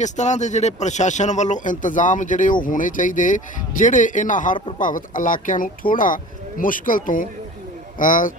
ਕਿਸ ਤਰ੍ਹਾਂ ਦੇ ਜਿਹੜੇ ਪ੍ਰਸ਼ਾਸਨ ਵੱਲੋਂ ਇੰਤਜ਼ਾਮ ਜਿਹੜੇ ਉਹ ਹੋਣੇ ਚਾਹੀਦੇ ਜਿਹੜੇ ਇਹਨਾਂ ਹੜ੍ਹ ਪ੍ਰਭਾਵਿਤ ਇਲਾਕਿਆਂ ਨੂੰ ਥੋੜਾ ਮੁਸ਼ਕਲ ਤੋਂ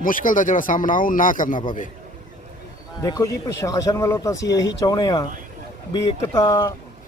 ਮੁਸ਼ਕਲ ਦਾ ਜਿਹੜਾ ਸਾਹਮਣਾ ਉਹ ਨਾ ਕਰਨਾ ਪਵੇ? ਦੇਖੋ ਜੀ ਪ੍ਰਸ਼ਾਸਨ ਵੱਲੋਂ ਤਾਂ ਅਸੀਂ ਇਹੀ ਚਾਹੁੰਦੇ ਆ ਵੀ ਇੱਕ ਤਾਂ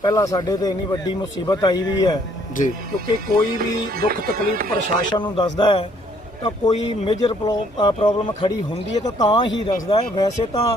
ਪਹਿਲਾਂ ਸਾਡੇ ਤੇ ਇੰਨੀ ਵੱਡੀ ਮੁਸੀਬਤ ਆਈ ਵੀ ਹੈ। ਜੀ। ਕਿਉਂਕਿ ਕੋਈ ਵੀ ਦੁੱਖ ਤਕਲੀਫ ਪ੍ਰਸ਼ਾਸਨ ਨੂੰ ਦੱਸਦਾ ਹੈ ਤਾਂ ਕੋਈ ਮੇਜਰ ਪ੍ਰੋਬਲਮ ਖੜੀ ਹੁੰਦੀ ਹੈ ਤਾਂ ਤਾਂ ਹੀ ਦੱਸਦਾ ਹੈ। ਵੈਸੇ ਤਾਂ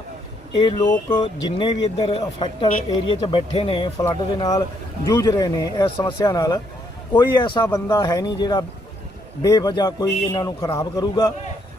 ਇਹ ਲੋਕ ਜਿੰਨੇ ਵੀ ਇੱਧਰ ਅਫੈਕਟਡ ਏਰੀਆ 'ਚ ਬੈਠੇ ਨੇ ਫਲੱਡ ਦੇ ਨਾਲ ਜੂਝ ਰਹੇ ਨੇ ਇਸ ਸਮੱਸਿਆ ਨਾਲ ਕੋਈ ਐਸਾ ਬੰਦਾ ਹੈ ਨਹੀਂ ਜਿਹੜਾ ਬੇਵਜ੍ਹਾ ਕੋਈ ਇਹਨਾਂ ਨੂੰ ਖਰਾਬ ਕਰੂਗਾ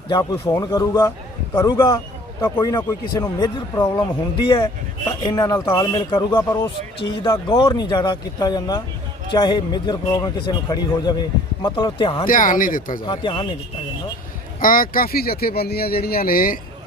ਜਾਂ ਕੋਈ ਫੋਨ ਕਰੂਗਾ ਕਰੂਗਾ ਤਾਂ ਕੋਈ ਨਾ ਕੋਈ ਕਿਸੇ ਨੂੰ ਮੇਜਰ ਪ੍ਰੋਬਲਮ ਹੁੰਦੀ ਹੈ ਤਾਂ ਇਹਨਾਂ ਨਾਲ ਤਾਲਮੇਲ ਕਰੂਗਾ ਪਰ ਉਸ ਚੀਜ਼ ਦਾ ਗੌਰ ਨਹੀਂ ਜ਼ਿਆਦਾ ਕੀਤਾ ਜਾਂਦਾ ਚਾਹੇ ਮੇਜਰ ਪ੍ਰੋਬਲਮ ਕਿਸੇ ਨੂੰ ਖੜੀ ਹੋ ਜਾਵੇ ਮਤਲਬ ਧਿਆਨ ਧਿਆਨ ਨਹੀਂ ਦਿੱਤਾ ਜਾਂਦਾ। ਹਾਂ ਧਿਆਨ ਨਹੀਂ ਦਿੱਤਾ ਜਾਂਦਾ ਕਾਫੀ ਜਥੇਬੰਦੀਆਂ ਜਿਹੜੀਆਂ ਨੇ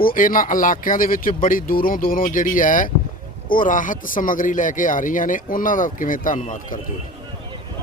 ਉਹ ਇਹਨਾਂ ਇਲਾਕਿਆਂ ਦੇ ਵਿੱਚ ਬੜੀ ਦੂਰੋਂ ਦੂਰੋਂ ਜਿਹੜੀ ਹੈ, ਉਹ ਰਾਹਤ ਸਮੱਗਰੀ ਲੈ ਕੇ ਆ ਰਹੀਆਂ ਨੇ। ਉਹਨਾਂ ਦਾ ਕਿਵੇਂ ਧੰਨਵਾਦ ਕਰਦੇ ਹੋ?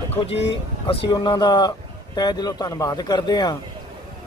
ਦੇਖੋ ਜੀ, ਅਸੀਂ ਉਹਨਾਂ ਦਾ ਤਹਿ ਦਿਲੋਂ ਧੰਨਵਾਦ ਕਰਦੇ ਹਾਂ,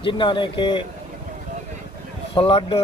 ਜਿਨ੍ਹਾਂ ਨੇ ਕਿ ਫਲੱਡ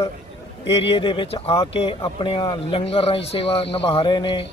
ਏਰੀਏ ਦੇ ਵਿੱਚ ਆ ਕੇ ਆਪਣੀਆਂ ਲੰਗਰ ਰਾਹੀਂ ਸੇਵਾ ਨਿਭਾ ਰਹੇ ਨੇ,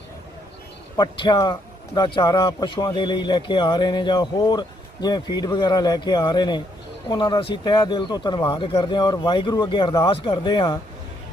ਪੱਠਿਆਂ ਦਾ ਚਾਰਾ ਪਸ਼ੂਆਂ ਦੇ ਲਈ ਲੈ ਕੇ ਆ ਰਹੇ ਨੇ ਜਾਂ ਹੋਰ ਜਿਵੇਂ ਫੀਡ ਵਗੈਰਾ ਲੈ ਕੇ ਆ ਰਹੇ ਨੇ, ਉਹਨਾਂ ਦਾ ਅਸੀਂ ਤਹਿ ਦਿਲ ਤੋਂ ਧੰਨਵਾਦ ਕਰਦੇ ਹਾਂ ਔਰ ਵਾਹਿਗੁਰੂ ਅੱਗੇ ਅਰਦਾਸ ਕਰਦੇ ਹਾਂ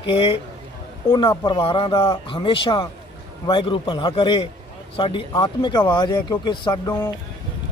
ਕਿ ਉਹਨਾਂ ਪਰਿਵਾਰਾਂ ਦਾ ਹਮੇਸ਼ਾ ਵਾਹਿਗੁਰੂ ਭਲਾ ਕਰੇ। ਸਾਡੀ ਆਤਮਿਕ ਆਵਾਜ਼ ਹੈ ਕਿਉਂਕਿ ਸਾਨੂੰ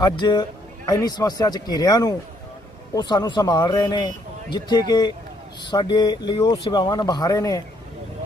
ਅੱਜ ਇੰਨੀ ਸਮੱਸਿਆ 'ਚ ਘਿਰਿਆ ਨੂੰ, ਉਹ ਸਾਨੂੰ ਸੰਭਾਲ ਰਹੇ ਨੇ, ਜਿੱਥੇ ਕਿ ਸਾਡੇ ਲਈ ਉਹ ਸੇਵਾਵਾਂ ਨਿਭਾ ਰਹੇ ਨੇ।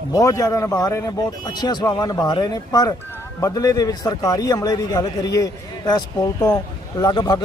ਬਹੁਤ ਜ਼ਿਆਦਾ ਨਿਭਾ ਰਹੇ ਨੇ, ਬਹੁਤ ਅੱਛੀਆਂ ਸੇਵਾਵਾਂ ਨਿਭਾ ਰਹੇ ਨੇ, ਪਰ ਬਦਲੇ ਦੇ ਵਿੱਚ ਸਰਕਾਰੀ ਅਮਲੇ ਦੀ ਗੱਲ ਕਰੀਏ ਤਾਂ ਇਸ ਪੁਲ ਤੋਂ ਲਗਭਗ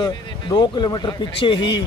2 ਕਿਲੋਮੀਟਰ ਪਿੱਛੇ ਹੀ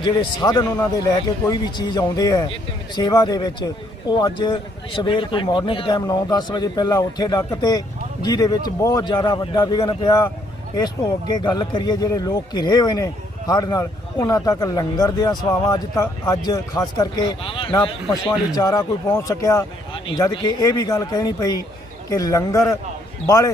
ਜਿਹੜੇ ਸਾਧਨ ਉਹਨਾਂ ਦੇ ਲੈ ਕੇ ਕੋਈ ਵੀ ਚੀਜ਼ ਆਉਂਦੇ ਹੈ ਸੇਵਾ ਦੇ ਵਿੱਚ, ਉਹ ਅੱਜ ਸਵੇਰ ਕੋਈ ਮਾਰਨਿੰਗ ਟਾਈਮ 9-10 ਵਜੇ ਪਹਿਲਾਂ ਉੱਥੇ ਡੱਕ ਤੇ, ਜਿਹਦੇ ਵਿੱਚ ਬਹੁਤ ਜ਼ਿਆਦਾ ਵੱਡਾ ਵਿਘਨ ਪਿਆ। ਇਸ ਤੋਂ ਅੱਗੇ ਗੱਲ ਕਰੀਏ ਜਿਹੜੇ ਲੋਕ ਘਿਰੇ ਹੋਏ ਨੇ ਹੜ੍ਹ ਨਾਲ, ਉਹਨਾਂ ਤੱਕ ਲੰਗਰ ਦੀਆਂ ਸੇਵਾਵਾਂ ਅੱਜ ਤੱਕ ਅੱਜ ਖਾਸ ਕਰਕੇ ਨਾ ਪਸ਼ੂਆਂ ਦੀ ਚਾਰਾ ਕੋਈ ਪਹੁੰਚ ਸਕਿਆ। ਜਦ ਕਿ ਇਹ ਵੀ ਗੱਲ ਕਹਿਣੀ ਪਈ ਕਿ ਲੰਗਰ ਬਾਹਲੇ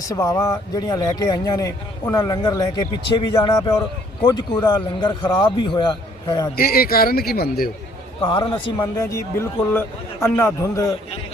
ਸੇਵਾਵਾਂ ਜਿਹੜੀਆਂ ਲੈ ਕੇ ਆਈਆਂ ਨੇ ਉਹਨਾਂ ਲੰਗਰ ਲੈ ਕੇ ਪਿੱਛੇ ਵੀ ਜਾਣਾ ਪਿਆ ਔਰ ਕੁਝ ਕੁ ਦਾ ਲੰਗਰ ਖਰਾਬ ਵੀ ਹੋਇਆ ਹੈ ਅੱਜ। ਇਹ ਇਹ ਕਾਰਨ ਕੀ ਮੰਨਦੇ ਹੋ? ਕਾਰਨ ਅਸੀਂ ਮੰਨਦੇ ਹਾਂ ਜੀ ਬਿਲਕੁਲ ਅੰਨਾ ਧੁੰਦ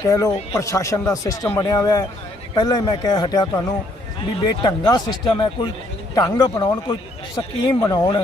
ਕਹਿ ਲੋ ਪ੍ਰਸ਼ਾਸਨ ਦਾ ਸਿਸਟਮ ਬਣਿਆ ਹੋਇਆ ਹੈ। ਪਹਿਲਾਂ ਹੀ ਮੈਂ ਕਹਿ ਹਟਿਆ ਤੁਹਾਨੂੰ ਵੀ ਬੇਢੰਗਾ ਸਿਸਟਮ ਹੈ ਕੋਈ ਢੰਗ ਬਣਾਉਣ ਕੋਈ ਸਕੀਮ ਬਣਾਉਣ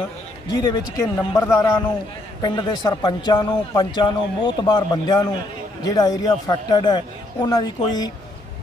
ਜਿਹਦੇ ਵਿੱਚ ਕਿ ਨੰਬਰਦਾਰਾਂ ਨੂੰ ਪਿੰਡ ਦੇ ਸਰਪੰਚਾਂ ਨੂੰ ਪੰਚਾਂ ਨੂੰ ਮੋਤਬਾਰ ਬੰਦਿਆਂ ਨੂੰ ਜਿਹੜਾ ਏਰੀਆ ਅਫੈਕਟਡ ਹੈ ਉਹਨਾਂ ਦੀ ਕੋਈ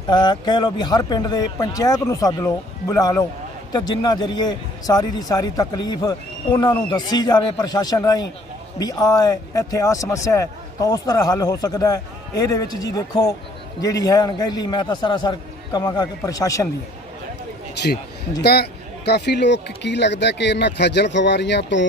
ਕਹਿ ਲਓ ਵੀ ਹਰ ਪਿੰਡ ਦੇ ਪੰਚਾਇਤ ਨੂੰ ਸੱਦ ਲਓ ਬੁਲਾ ਲਓ ਤੇ ਜਿੰਨਾ ਜਰੀਏ ਸਾਰੀ ਦੀ ਸਾਰੀ ਤਕਲੀਫ ਉਹਨਾਂ ਨੂੰ ਦੱਸੀ ਜਾਵੇ ਪ੍ਰਸ਼ਾਸਨ ਰਾਹੀਂ ਵੀ ਆ ਹੈ ਇੱਥੇ ਆ ਸਮੱਸਿਆ ਹੈ ਤਾਂ ਉਸ ਤਰ੍ਹਾਂ ਹੱਲ ਹੋ ਸਕਦਾ ਹੈ। ਇਹਦੇ ਵਿੱਚ ਜੀ ਦੇਖੋ ਜਿਹੜੀ ਹੈ ਅਣਗਹਿਲੀ ਮੈਂ ਤਾਂ ਸਰਾਸਰ ਕਵਾਂਗਾ ਕਿ ਪ੍ਰਸ਼ਾਸਨ ਦੀ ਹੈ। ਜੀ। ਤਾਂ ਕਾਫੀ ਲੋਕ ਕੀ ਲੱਗਦਾ ਕਿ ਇਹਨਾਂ ਖੱਜਲ ਖਵਾਰੀਆਂ ਤੋਂ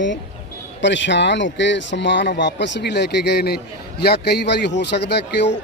ਪਰੇਸ਼ਾਨ ਹੋ ਕੇ ਸਮਾਨ ਵਾਪਸ ਵੀ ਲੈ ਕੇ ਗਏ ਨੇ ਜਾਂ ਕਈ ਵਾਰੀ ਹੋ ਸਕਦਾ ਕਿ ਉਹ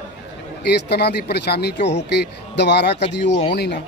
ਇਸ ਤਰ੍ਹਾਂ ਦੀ ਪਰੇਸ਼ਾਨੀ ਚੋਂ ਹੋ ਕੇ ਦੁਬਾਰਾ ਕਦੀ ਉਹ ਆਉਣ ਹੀ ਨਾ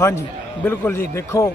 ਹਾਂਜੀ ਬਿਲਕੁਲ ਜੀ ਦੇਖੋ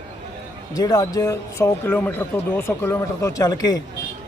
ਜਿਹੜਾ ਅੱਜ 100 ਕਿਲੋਮੀਟਰ ਤੋਂ 200 ਕਿਲੋਮੀਟਰ ਤੋਂ ਚੱਲ ਕੇ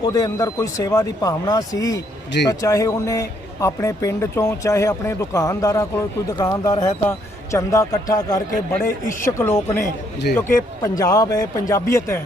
ਉਹਦੇ ਅੰਦਰ ਕੋਈ ਸੇਵਾ ਦੀ ਭਾਵਨਾ ਸੀ। ਤਾਂ ਚਾਹੇ ਉਹਨੇ ਆਪਣੇ ਪਿੰਡ ਚੋਂ ਚਾਹੇ ਆਪਣੇ ਦੁਕਾਨਦਾਰਾਂ ਕੋਲ ਕੋਈ ਦੁਕਾਨਦਾਰ ਹੈ ਤਾਂ ਚੰਦਾ ਇਕੱਠਾ ਕਰਕੇ ਬੜੇ ਇਸ਼ਕ ਲੋਕ ਨੇ। ਕਿਉਂਕਿ ਪੰਜਾਬ ਹੈ ਪੰਜਾਬੀਅਤ ਹੈ।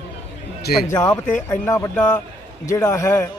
ਪੰਜਾਬ ਤੇ ਇੰਨਾ ਵੱਡਾ ਜਿਹੜਾ ਹੈ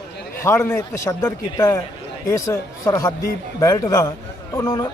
ਹੜ੍ਹ ਨੇ ਤਸ਼ੱਦਦ ਕੀਤਾ ਹੈ ਇਸ ਸਰਹੱਦੀ ਬੈਲਟ ਦਾ ਉਹਨਾਂ ਨੂੰ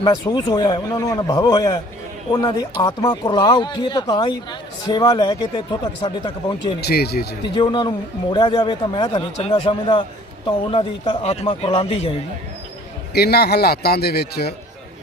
ਮਹਿਸੂਸ ਹੋਇਆ ਹੈ, ਉਹਨਾਂ ਨੂੰ ਅਨੁਭਵ ਹੋਇਆ ਹੈ, ਉਹਨਾਂ ਦੀ ਆਤਮਾ ਕੁਰਲਾ ਉੱਠੀ ਤਾਂ ਤਾਂ ਹੀ ਸੇਵਾ ਲੈ ਕੇ ਤੇ ਇੱਥੋਂ ਤੱਕ ਸਾਡੇ ਤੱਕ ਪਹੁੰਚੇ ਨੇ। ਜੀ ਜੀ ਜੀ। ਤੇ ਜੇ ਉਹਨਾਂ ਨੂੰ ਮੋੜਿਆ ਜਾਵੇ ਤਾਂ ਮੈਂ ਤਾਂ ਨਹੀਂ ਚੰਗਾ ਸਮਝਦਾ ਤਾਂ ਉਹਨਾਂ ਦੀ ਤਾਂ ਆਤਮਾ ਕੁਰਲਾਉਂਦੀ ਜਾਏਗੀ। ਇਹਨਾਂ ਹਾਲਾਤਾਂ ਦੇ ਵਿੱਚ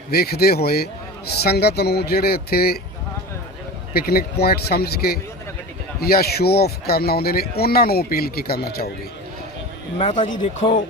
ਵੇਖਦੇ ਹੋਏ ਸੰਗਤ ਨੂੰ ਜਿਹੜੇ ਇੱਥੇ ਪਿਕਨਿਕ ਪੁਆਇੰਟ ਸਮਝ ਕੇ ਜਾਂ ਸ਼ੋਅ ਆਫ ਕਰਨ ਆਉਂਦੇ ਨੇ ਉਹਨਾਂ ਨੂੰ ਅਪੀਲ ਕੀ ਕਰਨਾ ਚਾਹੋਗੇ? ਮੈਂ ਤਾਂ ਜੀ ਦੇਖੋ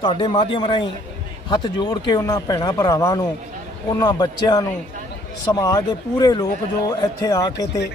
ਤੁਹਾਡੇ ਮਾਧਿਅਮ ਰਾਹੀਂ ਹੱਥ ਜੋੜ ਕੇ ਉਹਨਾਂ ਭੈਣਾਂ ਭਰਾਵਾਂ ਨੂੰ ਉਹਨਾਂ ਬੱਚਿਆਂ ਨੂੰ ਸਮਾਜ ਦੇ ਪੂਰੇ ਲੋਕ ਜੋ ਇੱਥੇ ਆ ਕੇ ਤੇ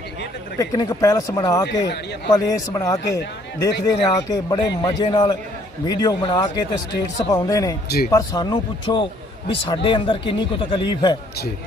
ਪਿਕਨਿਕ ਪੈਲਸ ਬਣਾ ਕੇ ਪਲੇਸ ਬਣਾ ਕੇ ਦੇਖਦੇ ਨੇ ਆ ਕੇ ਬੜੇ ਮਜ਼ੇ ਨਾਲ ਵੀਡੀਓ ਬਣਾ ਕੇ ਤੇ ਸਟੇਟਸ ਪਾਉਂਦੇ ਨੇ। ਪਰ ਸਾਨੂੰ ਪੁੱਛੋ ਵੀ ਸਾਡੇ ਅੰਦਰ ਕਿੰਨੀ ਕੁ ਤਕਲੀਫ ਹੈ।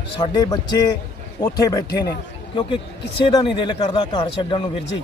ਸਾਡੇ ਬੱਚੇ ਉੱਥੇ ਬੈਠੇ ਨੇ ਕਿਉਂਕਿ ਕਿਸੇ ਦਾ ਨਹੀਂ ਦਿਲ ਕਰਦਾ ਘਰ ਛੱਡਣ ਨੂੰ ਵੀਰ ਜੀ।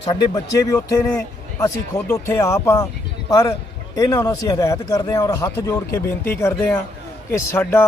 ਸਾਡੇ ਬੱਚੇ ਵੀ ਉੱਥੇ ਨੇ ਅਸੀਂ ਖੁਦ ਉੱਥੇ ਆਪ ਆ ਪਰ ਇਹਨਾਂ ਨੂੰ ਅਸੀਂ ਹਦਾਇਤ ਕਰਦੇ ਹਾਂ ਔਰ ਹੱਥ ਜੋੜ ਕੇ ਬੇਨਤੀ ਕਰਦੇ ਹਾਂ ਕਿ ਸਾਡਾ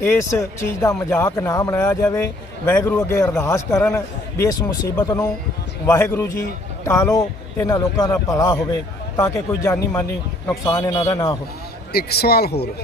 ਇਸ ਚੀਜ਼ ਦਾ ਮਜ਼ਾਕ ਨਾ ਬਣਾਇਆ ਜਾਵੇ। ਵਾਹਿਗੁਰੂ ਅੱਗੇ ਅਰਦਾਸ ਕਰਨ ਵੀ ਇਸ ਮੁਸੀਬਤ ਨੂੰ ਵਾਹਿਗੁਰੂ ਜੀ ਟਾਲੋ ਤੇ ਇਹਨਾਂ ਲੋਕਾਂ ਦਾ ਭਲਾ ਹੋਵੇ ਤਾਂ ਕਿ ਕੋਈ ਜਾਨੀ ਮਾਨੀ ਨੁਕਸਾਨ ਇਹਨਾਂ ਦਾ ਨਾ ਹੋਵੇ। ਇੱਕ ਸਵਾਲ ਹੋਰ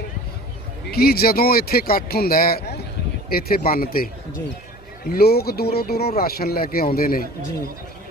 ਕੀ ਜਦੋਂ ਇੱਥੇ ਇਕੱਠ ਹੁੰਦਾ ਹੈ ਇੱਥੇ ਬੰਨ ਤੇ? ਜੀ। ਲੋਕ ਦੂਰੋਂ ਦੂਰੋਂ ਰਾਸ਼ਨ ਲੈ ਕੇ ਆਉਂਦੇ ਨੇ। ਜੀ।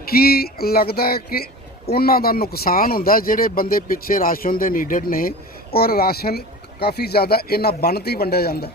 ਕੀ ਲੱਗਦਾ ਹੈ ਕਿ ਉਹਨਾਂ ਦਾ ਨੁਕਸਾਨ ਹੁੰਦਾ ਜਿਹੜੇ ਬੰਦੇ ਪਿੱਛੇ ਰਾਸ਼ਨ ਦੇ ਨੀਡਡ ਨੇ ਔਰ ਰਾਸ਼ਨ ਕਾਫੀ ਜ਼ਿਆਦਾ ਇਹਨਾਂ ਬੰਨ ਤੇ ਵੰਡਿਆ ਜਾਂਦਾ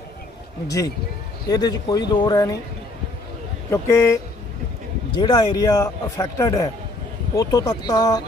ਜੀ, ਇਹਦੇ 'ਚ ਕੋਈ ਦੋ ਰਹਿ ਨਹੀਂ, ਕਿਉਂਕਿ ਜਿਹੜਾ ਏਰੀਆ ਅਫੈਕਟਡ ਹੈ ਉਤੋਂ ਤੱਕ ਤਾਂ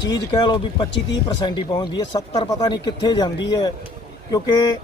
ਚੀਜ਼ ਕਹਿ ਲਓ ਵੀ 25-30% ਹੀ ਪਹੁੰਚਦੀ ਹੈ 70 ਪਤਾ ਨਹੀਂ ਕਿੱਥੇ ਜਾਂਦੀ ਹੈ, ਕਿਉਂਕਿ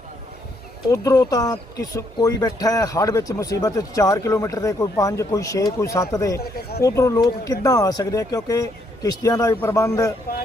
ਉਧਰੋਂ ਤਾਂ ਕਿਸ ਕੋਈ ਬੈਠਾ ਹੈ ਹੜ ਵਿੱਚ ਮੁਸੀਬਤ 4 ਕਿਲੋਮੀਟਰ ਦੇ ਕੋਈ 5 ਕੋਈ 6 ਕੋਈ 7 ਦੇ। ਉਧਰੋਂ ਲੋਕ ਕਿੱਦਾਂ ਆ ਸਕਦੇ ਆ? ਕਿਉਂਕਿ ਕਿਸ਼ਤੀਆਂ ਦਾ ਵੀ ਪ੍ਰਬੰਧ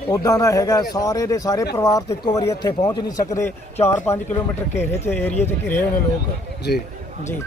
ਉਦਾਂ ਦਾ ਹੈਗਾ ਸਾਰੇ ਦੇ ਸਾਰੇ ਪਰਿਵਾਰ ਤੇ ਇੱਕੋ ਵਾਰੀ ਇੱਥੇ ਪਹੁੰਚ ਨਹੀਂ ਸਕਦੇ। 4-5 ਕਿਲੋਮੀਟਰ ਘੇਰੇ ਤੇ ਏਰੀਏ 'ਚ ਘਿਰੇ ਹੋਏ ਨੇ ਲੋਕ। ਜੀ। ਜੀ।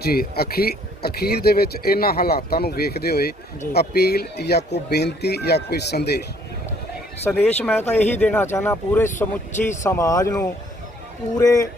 ਜੀ ਅਖੀ ਅਖੀਰ ਦੇ ਵਿੱਚ ਇਹਨਾਂ ਹਾਲਾਤਾਂ ਨੂੰ ਵੇਖਦੇ ਹੋਏ। ਅਪੀਲ ਜਾਂ ਕੋਈ ਬੇਨਤੀ ਜਾਂ ਕੋਈ ਸੰਦੇਸ਼? ਸੰਦੇਸ਼ ਮੈਂ ਤਾਂ ਇਹੀ ਦੇਣਾ ਚਾਹਨਾ ਪੂਰੇ ਸਮੁੱਚੀ ਸਮਾਜ ਨੂੰ ਪੂਰੇ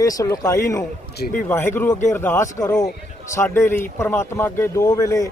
ਇਸ ਲੋਕਾਈ ਨੂੰ। ਵੀ ਵਾਹਿਗੁਰੂ ਅੱਗੇ ਅਰਦਾਸ ਕਰੋ ਸਾਡੇ ਲਈ ਪ੍ਰਮਾਤਮਾ ਅੱਗੇ ਦੋ ਵੇਲੇ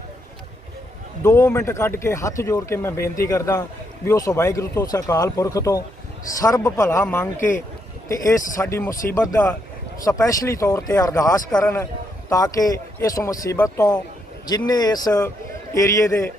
2 ਮਿੰਟ ਕੱਢ ਕੇ ਹੱਥ ਜੋੜ ਕੇ ਮੈਂ ਬੇਨਤੀ ਕਰਦਾ ਵੀ ਉਸ ਵਾਹਿਗੁਰੂ ਤੋਂ ਉਸ ਅਕਾਲ ਪੁਰਖ ਤੋਂ ਸਰਬ ਭਲਾ ਮੰਗ ਕੇ ਤੇ ਇਸ ਸਾਡੀ ਮੁਸੀਬਤ ਦਾ ਸਪੈਸ਼ਲੀ ਤੌਰ ਤੇ ਅਰਦਾਸ ਕਰਨ ਤਾਂ ਕਿ ਇਸ ਮੁਸੀਬਤ ਤੋਂ ਜਿੰਨੇ ਇਸ ਏਰੀਏ ਦੇ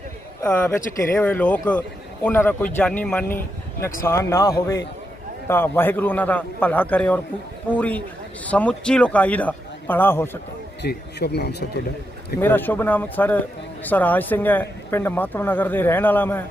ਵਿੱਚ ਘਿਰੇ ਹੋਏ ਲੋਕ ਉਹਨਾਂ ਦਾ ਕੋਈ ਜਾਨੀ ਮਾਨੀ ਨੁਕਸਾਨ ਨਾ ਹੋਵੇ ਤਾਂ ਵਾਹਿਗੁਰੂ ਉਹਨਾਂ ਦਾ ਭਲਾ ਕਰੇ ਔਰ ਪੂ- ਪੂਰੀ ਸਮੁੱਚੀ ਲੋਕਾਈ ਦਾ ਭਲਾ ਹੋ ਸਕੇ। ਜੀ ਸ਼ੁਭ ਨਾਮ ਸਰ ਤੁਹਾਡਾ। ਮੇਰਾ ਸ਼ੁਭ ਨਾਮ ਸਰ ਸਰਾਜ ਸਿੰਘ ਹੈ। ਪਿੰਡ ਮਾਤਮ ਨਗਰ ਦੇ ਰਹਿਣ ਵਾਲਾ ਮੈਂ।